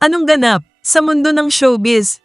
Anong ganap sa mundo ng showbiz?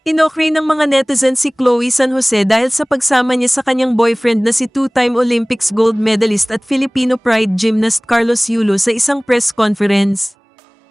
Inokray ng mga netizens si Chloe San Jose dahil sa pagsama niya sa kanyang boyfriend na si two-time Olympics gold medalist at Filipino pride gymnast Carlos Yulo sa isang press conference.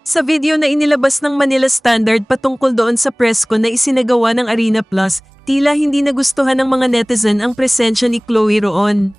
Sa video na inilabas ng Manila Standard patungkol doon sa press con na isinagawa ng Arena Plus, tila hindi nagustuhan ng mga netizen ang presensya ni Chloe roon.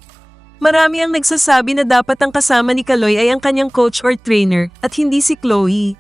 Marami ang nagsasabi na dapat ang kasama ni Kaloy ay ang kanyang coach or trainer at hindi si Chloe.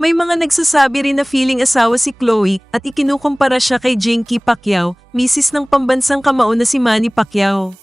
May mga nagsasabi rin na feeling asawa si Chloe at ikinukumpara siya kay Jinky Pacquiao, misis ng pambansang kamao na si Manny Pacquiao.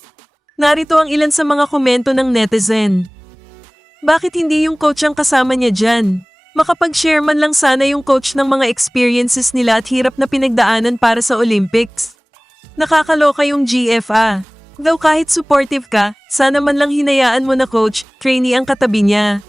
Narito ang ilan sa mga komento ng netizen. Bakit hindi yung coach ang kasama niya dyan? Makapag-share man lang sana yung coach ng mga experiences nila at hirap na pinagdaanan para sa Olympics. Nakakaloka yung GFA. Though kahit supportive ka, sana man lang hinayaan mo na coach, trainee ang katabi niya.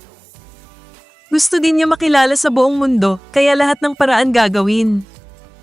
Gusto din niya makilala sa buong mundo, kaya lahat ng paraan gagawin.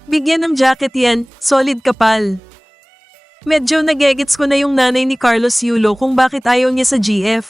Bigyan ng jacket yan, solid kapal. Medyo nagegets ko na yung nanay ni Carlos Yulo kung bakit ayaw niya sa GF.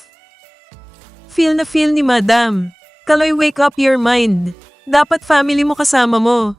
Feel na feel ni Madam. Kaloy wake up your mind. Dapat family mo kasama mo.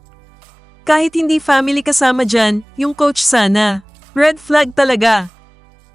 Kahit hindi family kasama dyan, yung coach sana. Red flag talaga.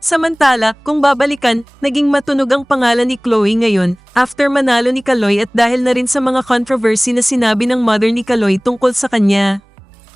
Samantala, kung babalikan, naging matunog ang pangalan ni Chloe ngayon after manalo ni Kaloy at dahil na rin sa mga controversy na sinabi ng mother ni Kaloy tungkol sa kanya.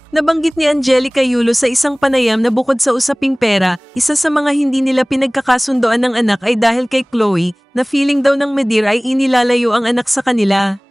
Nabanggit ni Angelica Yulo sa isang panayam na bukod sa usaping pera, isa sa mga hindi nila pinagkakasundoan ng anak ay dahil kay Chloe na feeling daw ng Medir ay inilalayo ang anak sa kanila.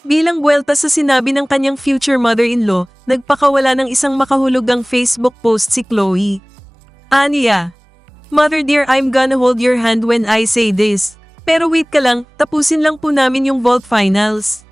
Bilang buwelta sa sinabi ng kanyang future mother-in-law, nagpakawala ng isang makahulugang Facebook post si Chloe. Aniya, Mother dear, I'm gonna hold your hand when I say this. Pero wait ka lang, tapusin lang po namin yung vault finals.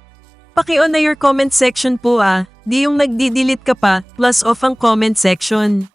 Paki-on na your comment section po ah, di yung nagdi-delete ka pa, plus off ang comment section.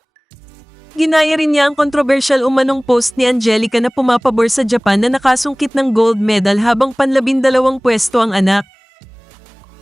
Ginaya rin niya ang controversial umanong post ni Angelica na pumapabor sa Japan na nakasungkit ng gold medal habang panlabindalawang pwesto ang anak.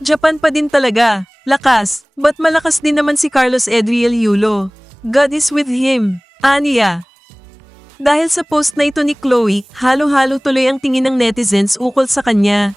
Japan pa din talaga, lakas, but malakas din naman si Carlos Edriel Yulo. God is with him, Aniya. Dahil sa post na ito ni Chloe, halo-halo tuloy ang tingin ng netizens ukol sa kanya.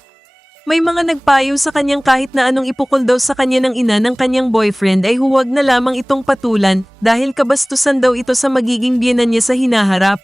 May mga nagpayo sa kanyang kahit na anong ipukol daw sa kanya ng ina ng kanyang boyfriend ay huwag na lamang itong patulan dahil kabastusan daw ito sa magiging biyenan niya sa hinaharap.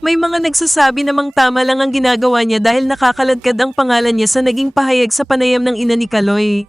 May mga nagsasabi namang tama lang ang ginagawa niya dahil nakakaladkad ang pangalan niya sa naging pahayag sa panayam ng ina ni Kaloy.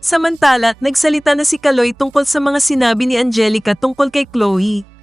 Samantala, nagsalita na si Kaloy tungkol sa mga sinabi ni Angelica tungkol kay Chloe.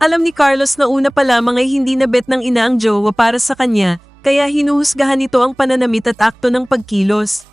Alam ni Carlos na una pa lamang ay hindi nabet ng ina ang jowa para sa kanya, kaya hinuhusgahan nito ang pananamit at akto ng pagkilos.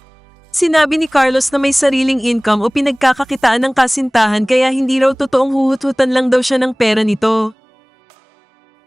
Sinabi ni Carlos na may sariling income o pinagkakakitaan ng kasintahan kaya hindi raw totoong huhut-hutan lang daw siya ng pera nito.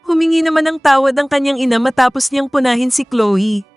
Humingi naman ng tawad ang kanyang ina matapos niyang punahin si Chloe.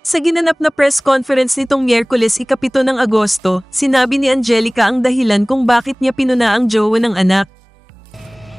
Sa ginanap na press conference nitong Miyerkules ikapito ng Agosto, sinabi ni Angelica ang dahilan kung bakit niya pinuna ang jowa ng anak.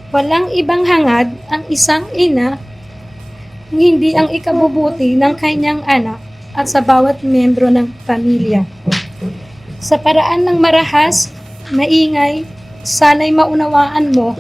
Walang ibang hangad ang isang ina hindi ang ikabubuti ng kanyang anak at sa bawat miyembro ng pamilya. Sa paraan ng marahas, maingay, sana'y maunawaan mo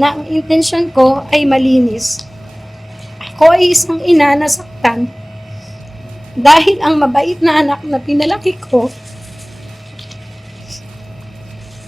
na ang intensyon ko ay malinis. Ako ay isang ina na saktan dahil ang mabait na anak na pinalaki ko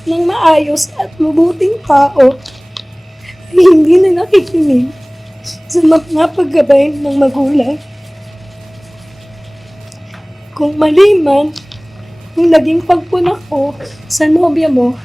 ng maayos at mabuting tao ay hindi na nakikinig sa mga paggabay ng magulang. Kung mali man, kung naging pagpuna ko sa nobya mo,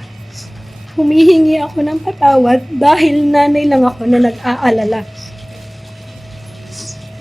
humihingi ako ng patawad dahil nanay lang ako na nag-aalala.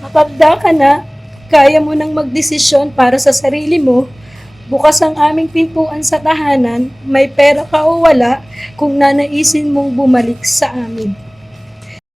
Matanda ka na, kaya mo nang magdesisyon para sa sarili mo, bukas ang aming pintuan sa tahanan, may pera ka o wala, kung nanaisin mong bumalik sa amin.